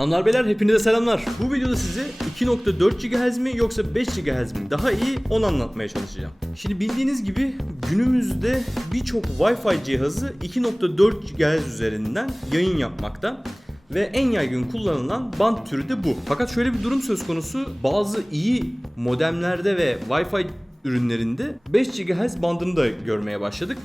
Hanımlar beyler hepinize selamlar. Bu videoda size 2.4 GHz mi yoksa 5 GHz mi daha iyi onu anlatmaya çalışacağım. Şimdi bildiğiniz gibi günümüzde birçok Wi-Fi cihazı 2.4 GHz üzerinden yayın yapmakta ve en yaygın kullanılan band türü de bu. Fakat şöyle bir durum söz konusu. Bazı iyi modemlerde ve Wi-Fi ürünlerinde 5 GHz bandını da görmeye başladık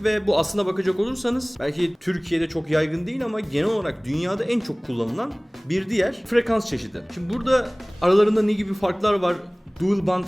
ve bu aslına bakacak olursanız belki Türkiye'de çok yaygın değil ama genel olarak dünyada en çok kullanılan bir diğer frekans çeşidi. Şimdi burada aralarında ne gibi farklar var? Dual band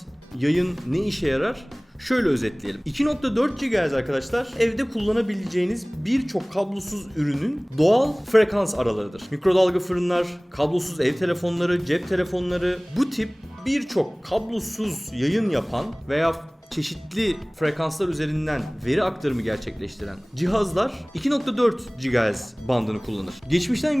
yayın ne işe yarar? Şöyle özetleyelim. 2.4 GHz arkadaşlar evde kullanabileceğiniz birçok kablosuz ürünün doğal frekans aralarıdır. Mikrodalga fırınlar, kablosuz ev telefonları, cep telefonları bu tip birçok kablosuz yayın yapan veya çeşitli frekanslar üzerinden veri aktarımı gerçekleştiren cihazlar 2.4 GHz bandını kullanır. Geçmişten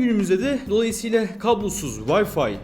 günümüze de dolayısıyla kablosuz Wi-Fi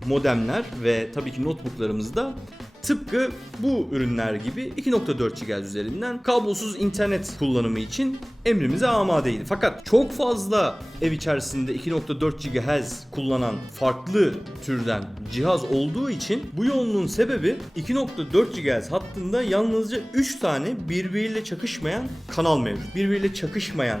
modemler ve tabii ki notebooklarımızda tıpkı bu ürünler gibi 2.4 GHz üzerinden kablosuz internet kullanımı için emrimize amadeydi. Fakat çok fazla ev içerisinde 2.4 GHz kullanan farklı türden cihaz olduğu için bu yoğunluğun sebebi 2.4 GHz hattında yalnızca 3 tane birbiriyle çakışmayan kanal mevcut. Birbiriyle çakışmayan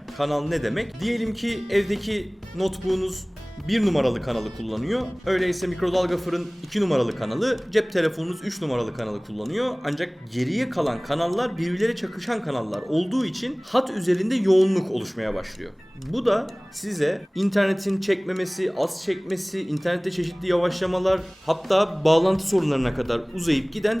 kanal ne demek? Diyelim ki evdeki notebook'unuz bir numaralı kanalı kullanıyor. Öyleyse mikrodalga fırın 2 numaralı kanalı, cep telefonunuz 3 numaralı kanalı kullanıyor. Ancak geriye kalan kanallar birbirleriyle çakışan kanallar olduğu için hat üzerinde yoğunluk oluşmaya başlıyor. Bu da size internetin çekmemesi, az çekmesi, internette çeşitli yavaşlamalar, hatta bağlantı sorunlarına kadar uzayıp giden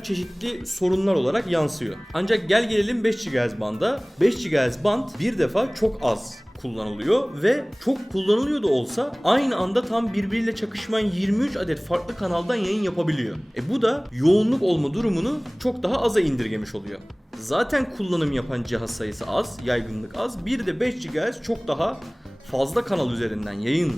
çeşitli sorunlar olarak yansıyor. Ancak gel gelelim 5 GHz banda. 5 GHz band bir defa çok az kullanılıyor ve çok kullanılıyor da olsa aynı anda tam birbiriyle çakışmayan 23 adet farklı kanaldan yayın yapabiliyor. E bu da yoğunluk olma durumunu çok daha aza indirgemiş oluyor. Zaten kullanım yapan cihaz sayısı az, yaygınlık az. Bir de 5 GHz çok daha fazla kanal üzerinden yayın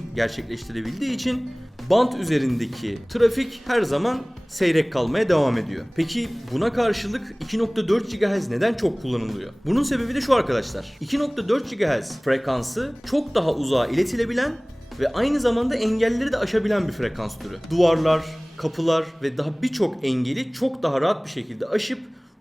gerçekleştirebildiği için band üzerindeki trafik her zaman seyrek kalmaya devam ediyor. Peki buna karşılık 2.4 GHz neden çok kullanılıyor? Bunun sebebi de şu arkadaşlar. 2.4 GHz frekansı çok daha uzağa iletilebilen ve aynı zamanda engelleri de aşabilen bir frekans türü. Duvarlar, kapılar ve daha birçok engeli çok daha rahat bir şekilde aşıp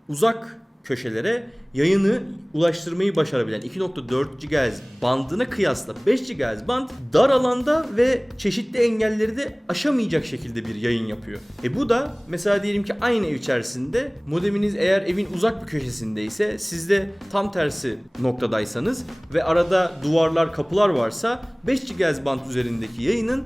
uzak köşelere yayını ulaştırmayı başarabilen 2.4 GHz bandına kıyasla 5 GHz band dar alanda ve çeşitli engelleri de aşamayacak şekilde bir yayın yapıyor. E bu da mesela diyelim ki aynı ev içerisinde modeminiz eğer evin uzak bir köşesindeyse siz de tam tersi noktadaysanız ve arada duvarlar kapılar varsa 5 GHz band üzerindeki yayının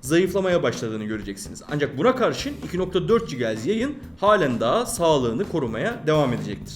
zayıflamaya başladığını göreceksiniz. Ancak buna karşın 2.4 GHz yayın halen daha sağlığını korumaya devam edecektir.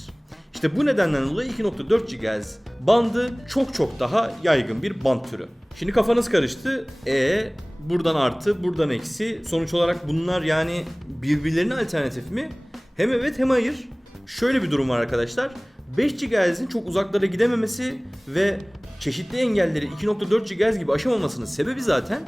İşte bu nedenden dolayı 2.4 GHz bandı çok çok daha yaygın bir band türü. Şimdi kafanız karıştı. E buradan artı, buradan eksi. Sonuç olarak bunlar yani birbirlerine alternatif mi? Hem evet hem hayır. Şöyle bir durum var arkadaşlar. 5 GHz'in çok uzaklara gidememesi ve çeşitli engelleri 2.4 GHz gibi aşamamasının sebebi zaten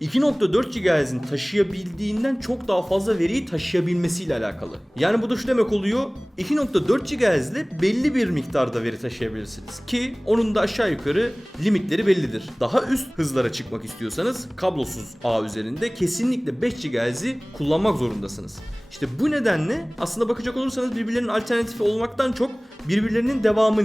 2.4 GHz'in taşıyabildiğinden çok daha fazla veriyi taşıyabilmesiyle alakalı. Yani bu da şu demek oluyor. 2.4 GHz ile belli bir miktarda veri taşıyabilirsiniz. Ki onun da aşağı yukarı limitleri bellidir. Daha üst hızlara çıkmak istiyorsanız kablosuz ağ üzerinde kesinlikle 5 GHz'i kullanmak zorundasınız. İşte bu nedenle aslında bakacak olursanız birbirlerinin alternatifi olmaktan çok birbirlerinin devamı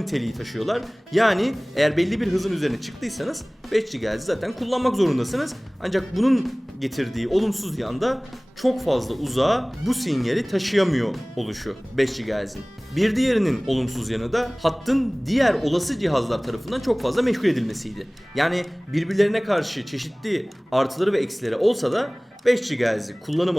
niteliği taşıyorlar. Yani eğer belli bir hızın üzerine çıktıysanız 5 GHz zaten kullanmak zorundasınız. Ancak bunun getirdiği olumsuz yanda çok fazla uzağa bu sinyali taşıyamıyor oluşu 5 GHz'in. Bir diğerinin olumsuz yanı da hattın diğer olası cihazlar tarafından çok fazla meşgul edilmesiydi. Yani birbirlerine karşı çeşitli artıları ve eksileri olsa da 5 GHz'i kullanım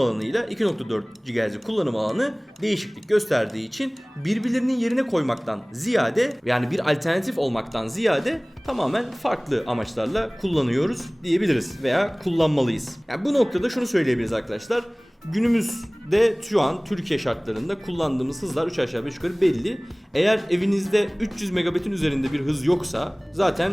alanıyla 2.4 GHz'i kullanım alanı değişiklik gösterdiği için birbirlerinin yerine koymaktan ziyade yani bir alternatif olmaktan ziyade tamamen farklı amaçlarla kullanıyoruz diyebiliriz veya kullanmalıyız. Yani bu noktada şunu söyleyebiliriz arkadaşlar. Günümüzde şu an Türkiye şartlarında kullandığımız hızlar 3 aşağı 5 yukarı belli. Eğer evinizde 300 megabitin üzerinde bir hız yoksa zaten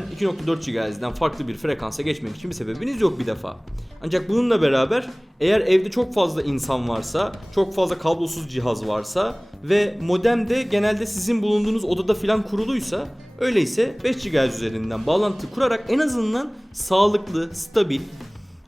2.4 GHz'den farklı bir frekansa geçmek için bir sebebiniz yok bir defa. Ancak bununla beraber eğer evde çok fazla insan varsa, çok fazla kablosuz cihaz varsa ve modem de genelde sizin bulunduğunuz odada filan kuruluysa öyleyse 5 GHz üzerinden bağlantı kurarak en azından sağlıklı, stabil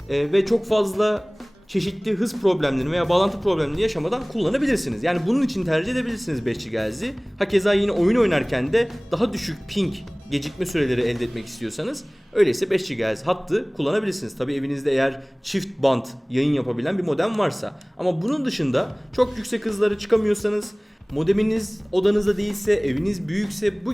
e, ve çok fazla çeşitli hız problemlerini veya bağlantı problemlerini yaşamadan kullanabilirsiniz. Yani bunun için tercih edebilirsiniz 5 GHz'i. Hakeza yine oyun oynarken de daha düşük ping gecikme süreleri elde etmek istiyorsanız öyleyse 5 GHz hattı kullanabilirsiniz. Tabi evinizde eğer çift band yayın yapabilen bir modem varsa. Ama bunun dışında çok yüksek hızlara çıkamıyorsanız Modeminiz odanızda değilse, eviniz büyükse bu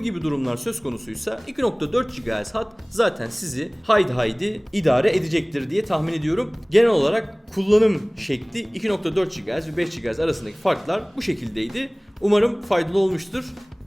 gibi durumlar söz konusuysa 2.4 GHz hat zaten sizi haydi haydi idare edecektir diye tahmin ediyorum. Genel olarak kullanım şekli 2.4 GHz ve 5 GHz arasındaki farklar bu şekildeydi. Umarım faydalı olmuştur.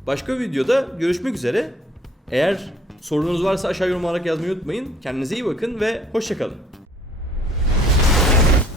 Başka bir videoda görüşmek üzere. Eğer sorunuz varsa aşağı yorum olarak yazmayı unutmayın. Kendinize iyi bakın ve hoşçakalın.